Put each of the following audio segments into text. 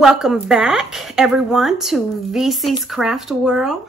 Welcome back everyone to VC's Craft World.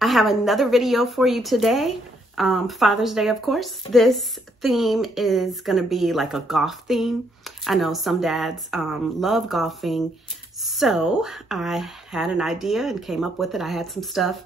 I have another video for you today. Um, Father's Day, of course. This theme is gonna be like a golf theme. I know some dads um, love golfing. So I had an idea and came up with it. I had some stuff.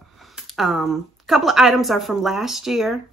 A um, couple of items are from last year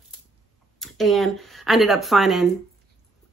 and I ended up finding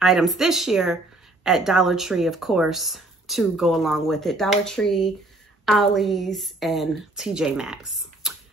items this year at Dollar Tree, of course, to go along with it. Dollar Tree, Ollie's, and TJ Maxx.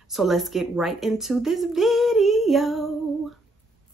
So let's get right into this video.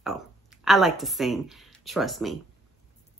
Oh, I like to sing. Trust me.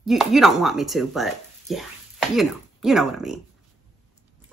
You, you don't want me to, but yeah, you know, you know what I mean.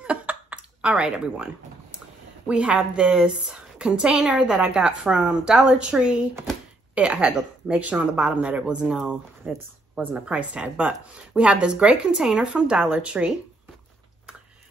All right, everyone. We have this container that I got from Dollar Tree. It, I had to make sure on the bottom that it was no, it's wasn't a price tag, but we have this great container from Dollar Tree.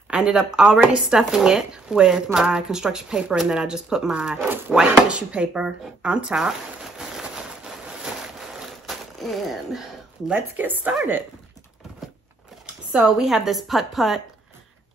I ended up already stuffing it with my construction paper and then I just put my white tissue paper on top. And let's get started. So we have this putt-putt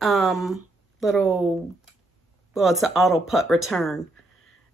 um, little, well, it's an auto putt return.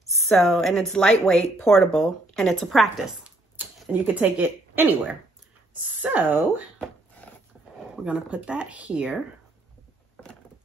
So, and it's lightweight, portable, and it's a practice. And you can take it anywhere. So we're gonna put that here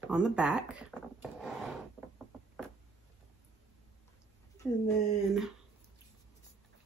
on the back. And then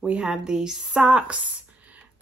we have these socks.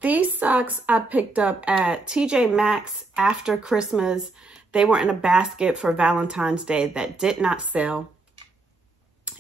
These socks I picked up at TJ Maxx after Christmas. They were in a basket for Valentine's Day that did not sell.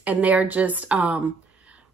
And they're just um,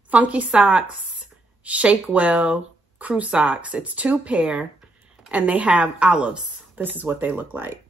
funky socks, shake well, crew socks. It's two pair and they have olives. This is what they look like,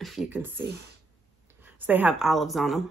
if you can see. So they have olives on them.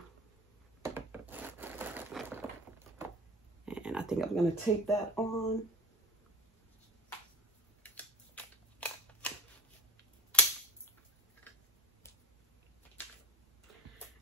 And I think I'm gonna tape that on.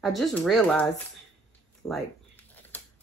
I just realized like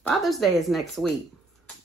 Father's Day is next week.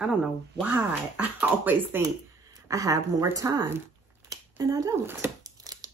I don't know why. I always think I have more time and I don't.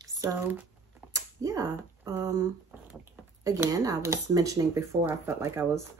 So yeah, um, again, I was mentioning before, I felt like I was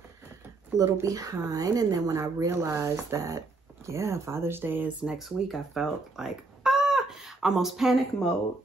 a little behind. And then when I realized that, yeah, Father's Day is next week, I felt like, ah, almost panic mode,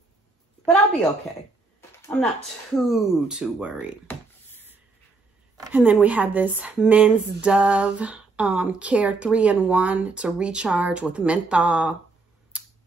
but I'll be okay. I'm not too, too worried. And then we have this Men's Dove um, Care 3-in-1. It's a recharge with menthol.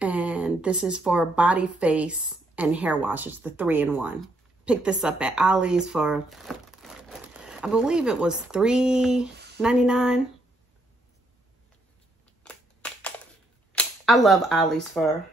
And this is for body, face, and hair wash. It's the 3-in-1. Picked this up at Ollie's for, I believe it was $3.99. I love Ollie's for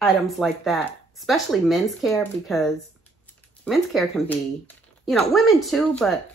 items like that, especially men's care because men's care can be, you know, women too, but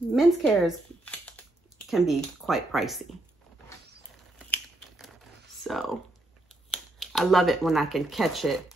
men's care is can be quite pricey. So I love it when I can catch it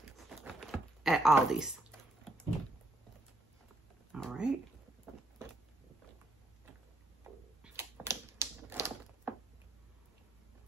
at Ollie's. All right.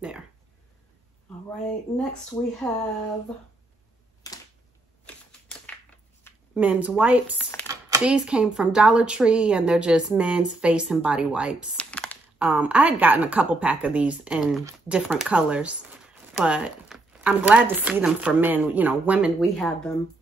There. All right, next we have men's wipes. These came from Dollar Tree and they're just men's face and body wipes. Um, I had gotten a couple pack of these in different colors, but I'm glad to see them for men. You know, women, we have them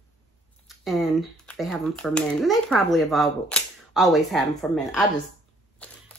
and they have them for men. And they probably have all, always had them for men. I just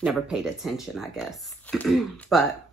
never paid attention, I guess. but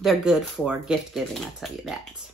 they're good for gift giving, I tell you that.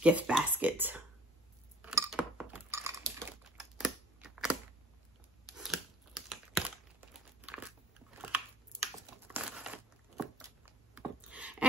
Gift basket.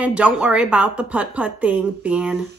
And don't worry about the putt-putt thing being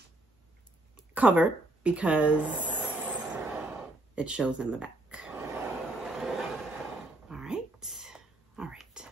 covered because it shows in the back. All right. All right.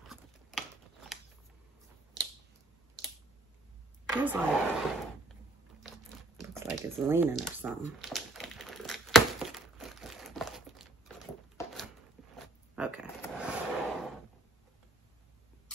Feels like, looks like it's leaning or something. Okay.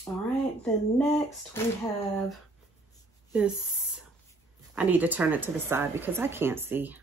All right, then next we have this. I need to turn it to the side because I can't see.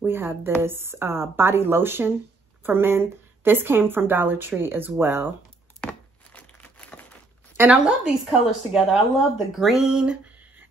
We have this uh, body lotion for men. This came from Dollar Tree as well. And I love these colors together. I love the green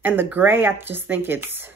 and the gray. I just think it's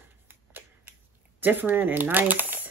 different and nice.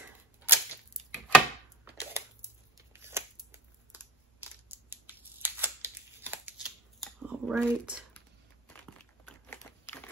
All right.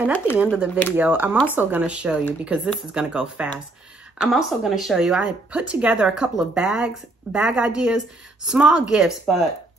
And at the end of the video, I'm also going to show you, because this is going to go fast, I'm also going to show you, I put together a couple of bags, bag ideas, small gifts, but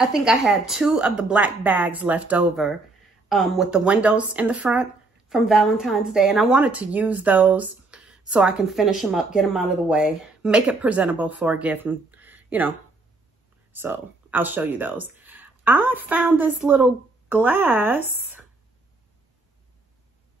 I think I had two of the black bags left over um, with the windows in the front from Valentine's Day. And I wanted to use those so I can finish them up, get them out of the way, make it presentable for a gift. And, you know, so I'll show you those. I found this little glass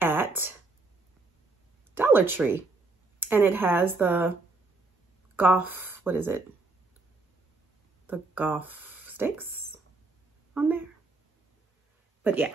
at Dollar Tree. And it has the golf, what is it? The golf sticks on there. But yeah.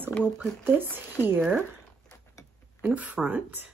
So we'll put this here in front.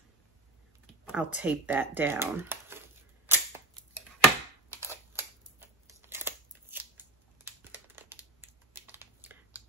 I'll tape that down.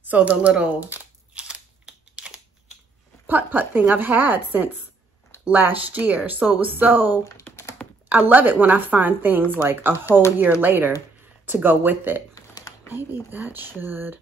So the little putt-putt thing I've had since last year. So it was so, I love it when I find things like a whole year later to go with it. Maybe that should,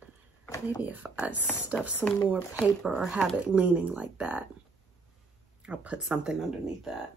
maybe if I stuff some more paper or have it leaning like that, I'll put something underneath that.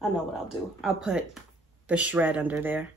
I know what I'll do. I'll put the shred under there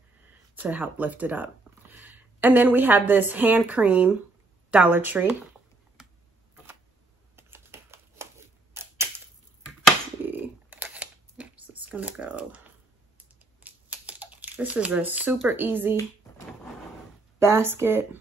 to help lift it up. And then we have this hand cream Dollar Tree. Gonna go. This is a super easy basket.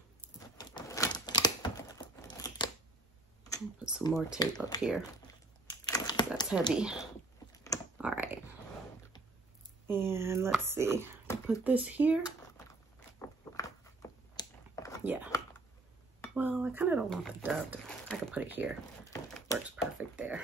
Put some more tape up here. That's heavy. All right. And let's see, put this here. Yeah. Well, I kind of don't want the duct. I could put it here. Works perfect there.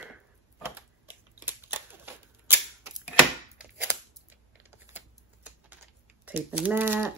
Taping that.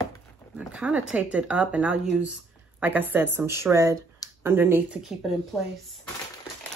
I kind of taped it up and I'll use, like I said, some shred underneath to keep it in place.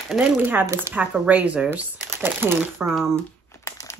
And then we have this pack of razors that came from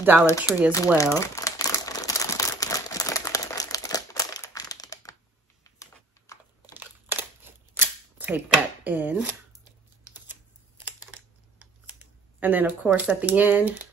Dollar Tree as well. Tape that in. And then of course at the end,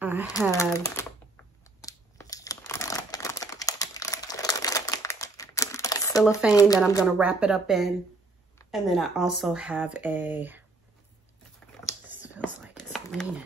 I have cellophane that I'm gonna wrap it up in. And then I also have a, this feels like it's leaning.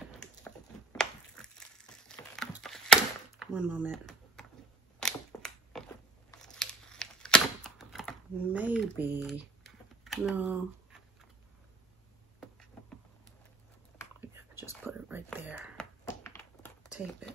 One moment. Maybe, no. Just put it right there. Tape it.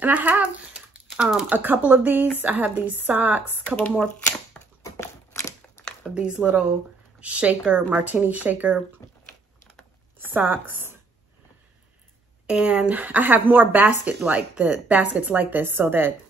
And I have um, a couple of these. I have these socks, a couple more of these little shaker, martini shaker socks. And I have more basket like the baskets like this so that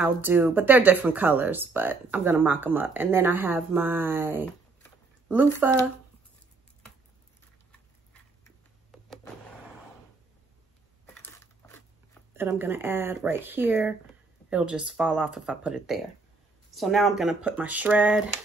I'll do, but they're different colors, but I'm to mock them up. And then I have my loofah. That I'm to add right here. It'll just fall off if I put it there. So now I'm to put my shred.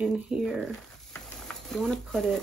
in here. You want to put it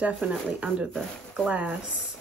definitely under the glass.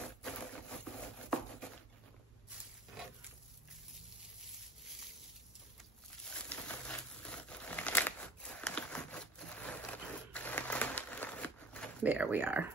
There we are.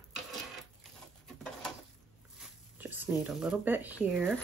Just need a little bit here.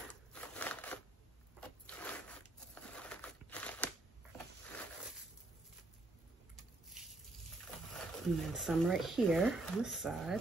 And then some right here on the side.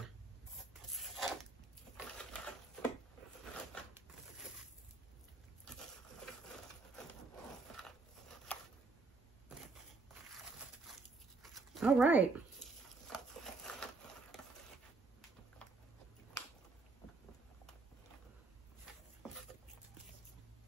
All right.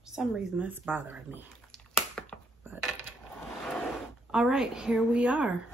some reason that's bothering me. But all right, here we are.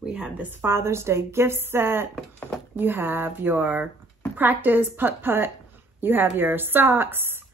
We have this Father's Day gift set. You have your practice putt-putt. You have your socks.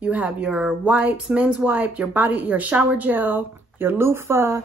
You have your wipes, men's wipe, your body, your shower gel, your loofah,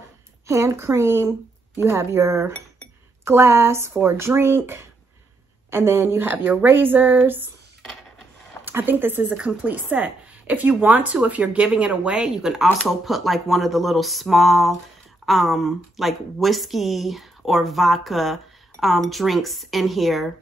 hand cream. You have your glass for drink. And then you have your razors. I think this is a complete set. If you want to, if you're giving it away, you can also put like one of the little small, um, like whiskey or vodka um, drinks in here.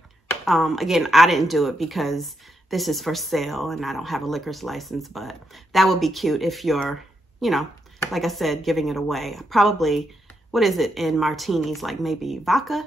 Um, again, I didn't do it because this is for sale and I don't have a liquor's license, but that would be cute if you're, you know, like I said, giving it away. Probably, what is it in martinis? Like maybe vodka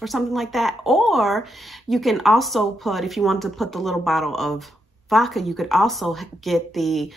or something like that. Or you can also put, if you want to put the little bottle of vodka, you could also get the,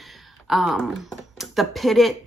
um, the pitted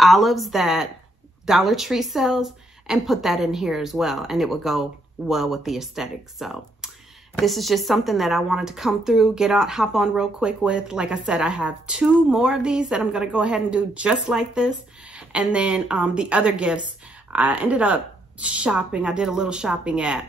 olives that Dollar Tree sells and put that in here as well. And it would go well with the aesthetic. So this is just something that I wanted to come through, get out, hop on real quick with. Like I said, I have two more of these that I'm going to go ahead and do just like this. And then um, the other gifts, I ended up shopping. I did a little shopping at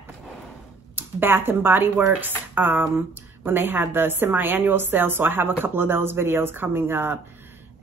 Bath and Body Works um, when they had the semi-annual sale. So I have a couple of those videos coming up.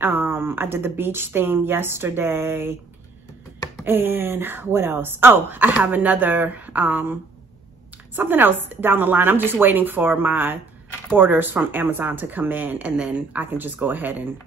Um, I did the beach theme yesterday. And what else? Oh, I have another um, something else down the line. I'm just waiting for my orders from Amazon to come in and then I can just go ahead and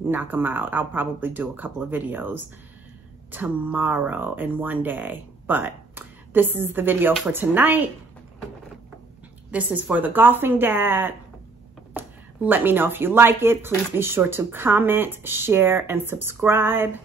knock them out. I'll probably do a couple of videos tomorrow in one day. But this is the video for tonight. This is for the golfing dad. Let me know if you like it. Please be sure to comment, share, and subscribe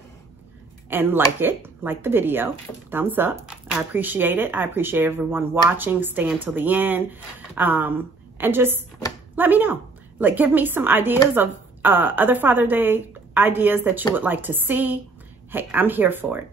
and like it, like the video, thumbs up. I appreciate it. I appreciate everyone watching, stay until the end. Um, and just let me know. Like give me some ideas of uh, other Father Day ideas that you would like to see. Hey, I'm here for it.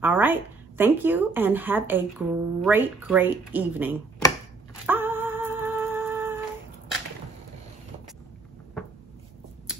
All right. Thank you and have a great, great evening. Bye.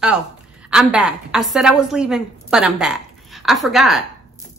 Oh, I'm back. I said I was leaving, but I'm back. I forgot.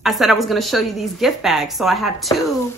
I said I was going to show you these gift bags. So I have two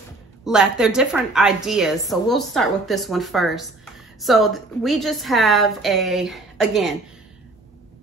left. They're different ideas. So we'll start with this one first. So we just have a, again,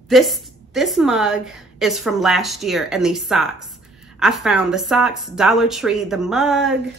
this, this mug is from last year and these socks. I found the socks, Dollar Tree, the mug.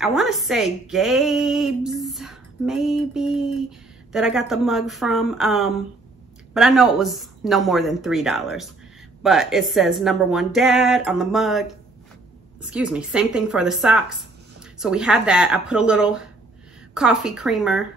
I want to say Gabe's maybe that I got the mug from. Um, but I know it was no more than $3 but it says number one dad on the mug. Excuse me, same thing for the socks. So we have that. I put a little coffee creamer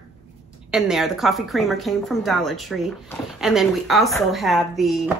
in there. The coffee creamer came from Dollar Tree. And then we also have the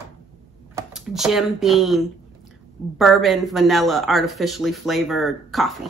Jim Beam bourbon vanilla artificially flavored coffee.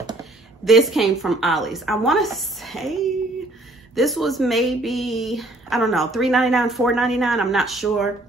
This came from Ollie's. I want to say this was maybe, I don't know, $3.99, $4.99. I'm not sure.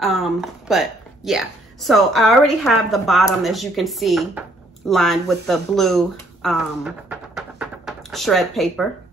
Um, but yeah. So I already have the bottom, as you can see, lined with the blue um, shred paper.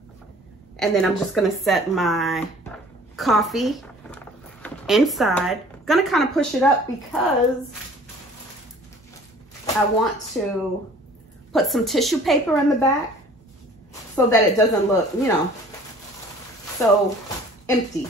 And then I'm just gonna set my coffee inside. Gonna kind of push it up because I want to put some tissue paper in the back so that it doesn't look, you know, so empty.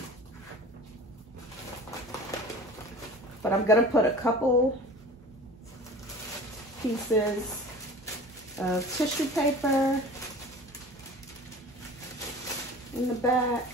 But I'm gonna put a couple pieces of tissue paper in the back.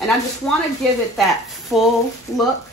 And I just wanna give it that full look.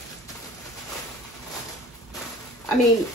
I mean,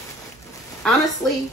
honestly,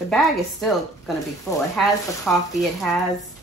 the bag is still gonna be full. It has the coffee, it has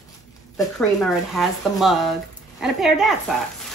the creamer, it has the mug, and a pair of dad socks.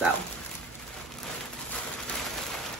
So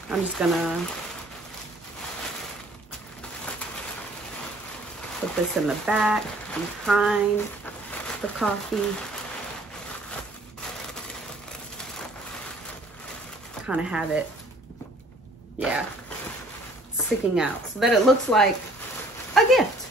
I'm just gonna put this in the back behind the coffee. Kind of have it, yeah, sticking out so that it looks like a gift.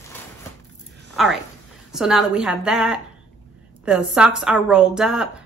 All right, so now that we have that, the socks are rolled up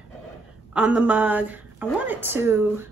on the mug. I wanted to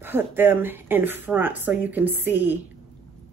put them in front so you can see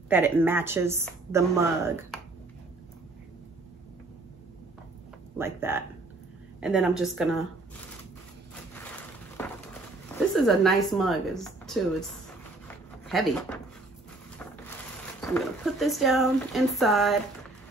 that it matches the mug like that. And then I'm just gonna, this is a nice mug too, it's heavy. I'm gonna put this down inside.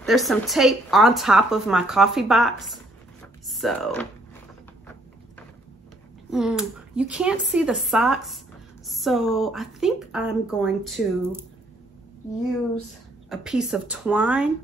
There's some tape on top of my coffee box. So, mm, you can't see the socks. So I think I'm going to use a piece of twine.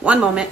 One moment.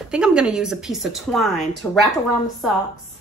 I think I'm gonna use a piece of twine to wrap around the socks.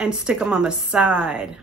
And stick them on the side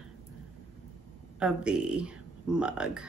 of the mug.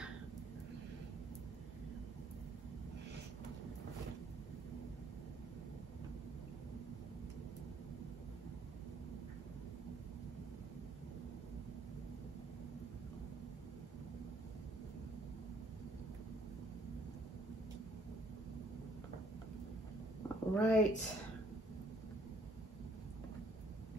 right.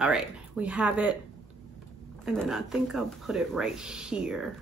All right, we have it. And then I think I'll put it right here.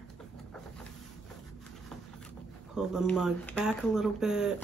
Pull the mug back a little bit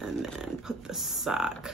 and then put the sock.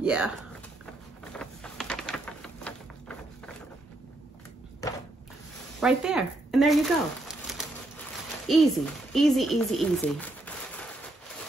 Yeah, right there. And there you go. Easy, easy, easy, easy.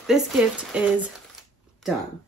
This gift is done.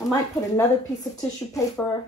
I might put another piece of tissue paper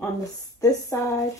on this, this side.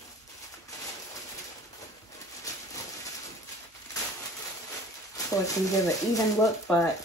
So it can give an even look, but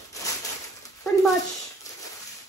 pretty much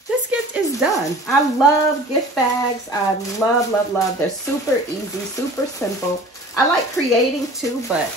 this gift is done. I love gift bags. I love, love, love. They're super easy, super simple. I like creating too, but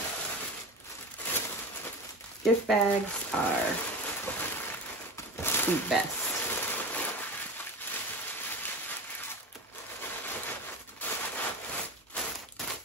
gift bags are the best.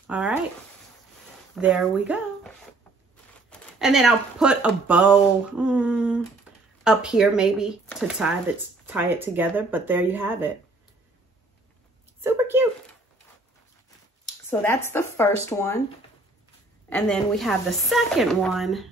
All right, there we go. And then I'll put a bow mm, up here maybe to tie, tie it together, but there you have it. Super cute. So that's the first one. And then we have the second one.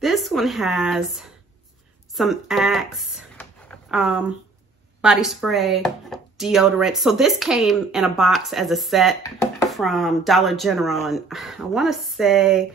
This one has some Axe um, body spray, deodorant. So this came in a box as a set from Dollar General. And I want to say,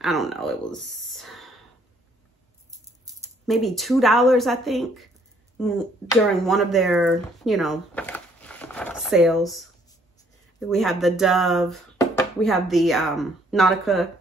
I don't know, it was maybe $2, I think, during one of their, you know, sales. We have the Dove. We have the um, Nautica,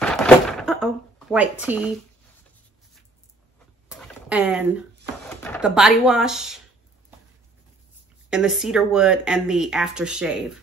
uh-oh, white tea. And the body wash and the cedar wood and the aftershave.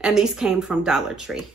And these came from Dollar Tree.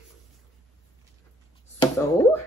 So,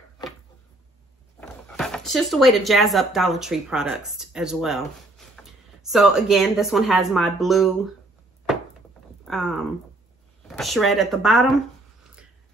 it's just a way to jazz up Dollar Tree products as well. So again, this one has my blue um, shred at the bottom.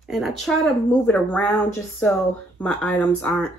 And I try to move it around just so my items aren't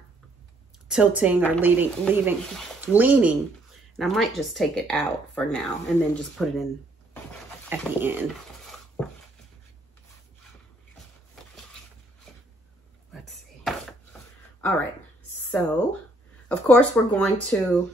tilting or leading, leaving, leaning. And I might just take it out for now and then just put it in at the end. Let's see. All right, so of course we're going to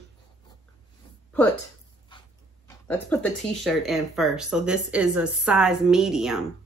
put Let's put the t-shirt in first. So this is a size medium.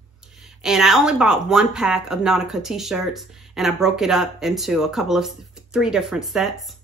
And I only bought one pack of Nautica t-shirts and I broke it up into a couple of three different sets.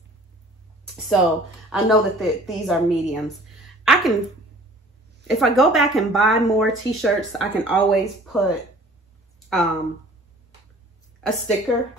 So I know that the, these are mediums. I can, if I go back and buy more t-shirts, I can always put um, a sticker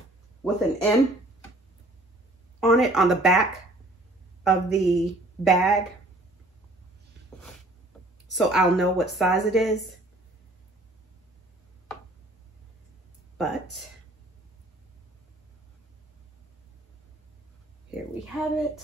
with an M on it on the back of the bag. So I'll know what size it is. But here we have it.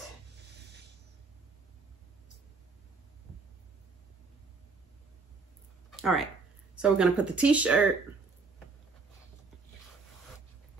All right, so we're gonna put the t-shirt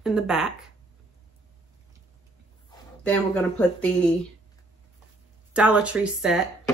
in the back. Then we're gonna put the Dollar Tree set.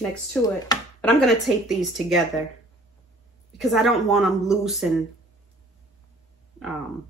Next to it. But I'm gonna tape these together because I don't want them loose and, um,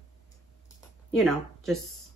you know, just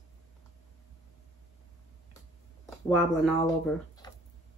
wobbling all over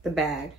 the bag.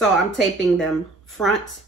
So I'm taping them front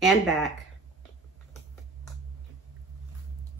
and back,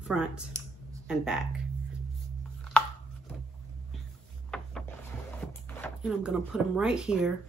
front and back. And I'm gonna put them right here.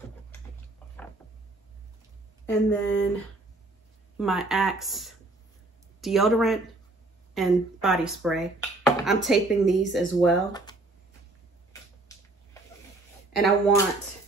And then my Axe deodorant and body spray. I'm taping these as well. And I want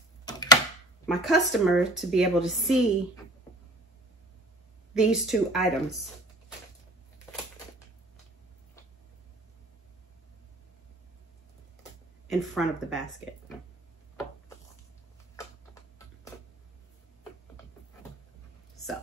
my customer to be able to see these two items. in front of the basket. So,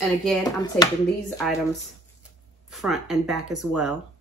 and again, I'm taking these items front and back as well.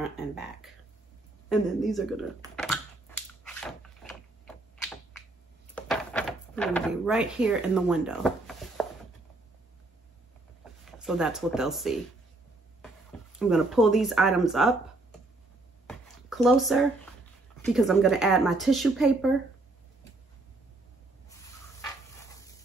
front and back. And then these are gonna, gonna be right here in the window. So that's what they'll see. I'm gonna pull these items up closer because I'm gonna add my tissue paper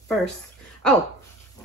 first. Oh,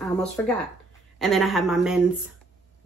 I almost forgot. And then I have my men's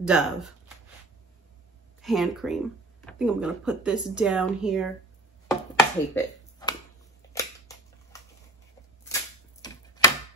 Dove hand cream. I think I'm gonna put this down here, tape it.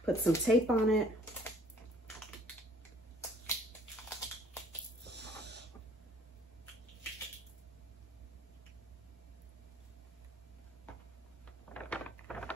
Put some tape on it.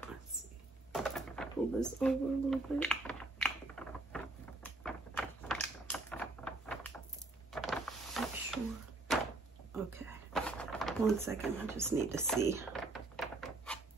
Let's see. Pull this over a little bit. One second, I just need to see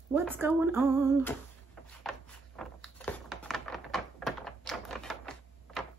what's going on.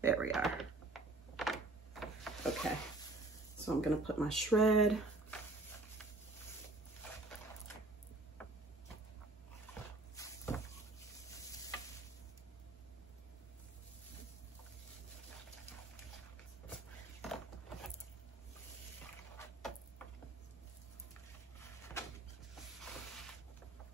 There we are. Okay, so I'm gonna put my shred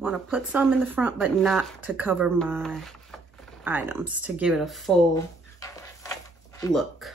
want to put some in the front, but not to cover my items, to give it a full look.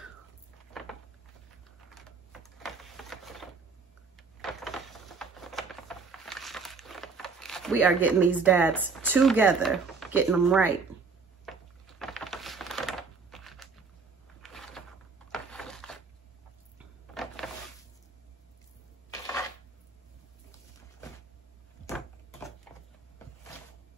We are getting these dads together, getting them right.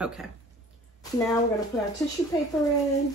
Okay. Now we're going to put our tissue paper in.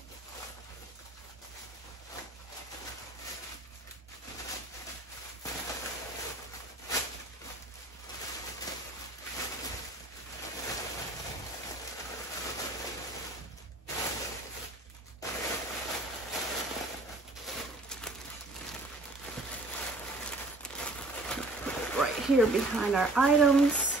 right here behind our items.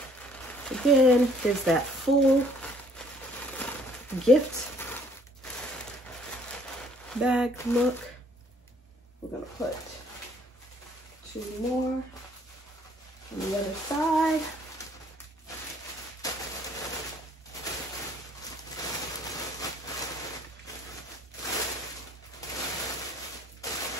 Again, there's that full gift bag look. We're gonna put two more on the other side.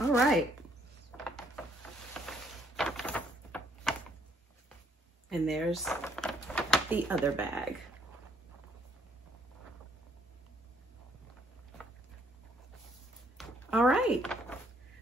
All right. And there's the other bag. All right.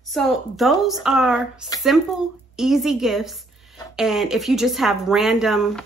So those are simple, easy gifts. And if you just have random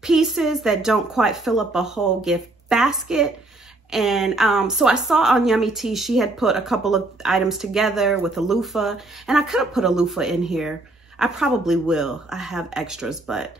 pieces that don't quite fill up a whole gift basket, and um, so I saw on Yummy Tea, she had put a couple of items together with a loofah. And I could have put a loofah in here. I probably will. I have extras, but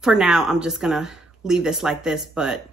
for now, I'm just going to leave this like this. But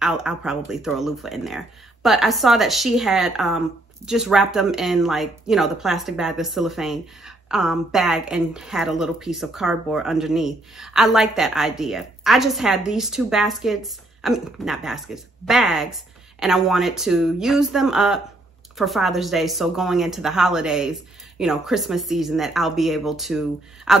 I'll, I'll probably throw a loofah in there. But I saw that she had um, just wrapped them in like, you know, the plastic bag, the cellophane um, bag and had a little piece of cardboard underneath. I like that idea. I just had these two baskets. I mean, not baskets, bags and I wanted to use them up for Father's Day. So going into the holidays, you know, Christmas season that I'll be able to, I'll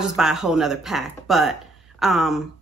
just buy a whole nother pack. But um,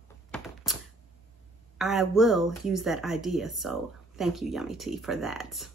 I will use that idea. So thank you, Yummy Tea, for that.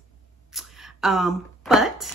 Um, but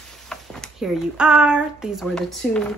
here you are. These were the two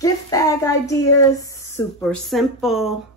gift bag ideas. Super simple,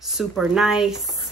super nice.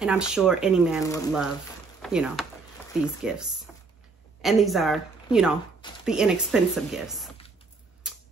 And I'm sure any man would love, you know, these gifts. And these are, you know, the inexpensive gifts.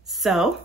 So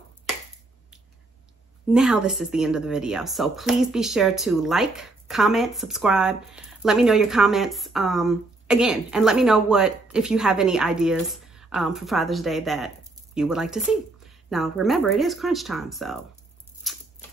now this is the end of the video. So please be sure to like, comment, subscribe. Let me know your comments um, again, and let me know what, if you have any ideas um, for Father's Day that you would like to see. Now, remember, it is crunch time, so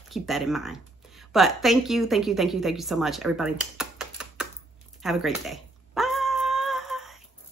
keep that in mind. But thank you, thank you, thank you, thank you so much, everybody. Have a great day. Bye.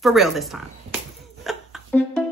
For real this time.